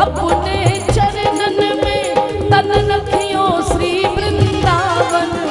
अपने में तन श्री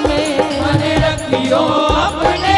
में। मन रखियो अपने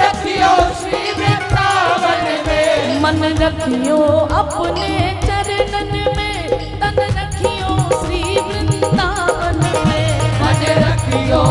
रखियो श्री वृंदावन में। मन रखियो अपने चरणन में तन रखियो श्री वृंदावन में। मन रखियो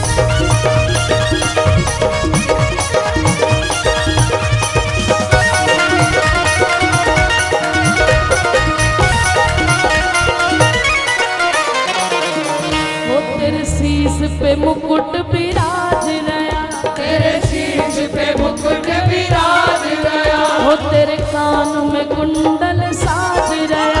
शीश पे मुकुट विराज रया। तेरे शीश पे मुकुट विराज रहा हो तेरे कान में कुंडल साज रया।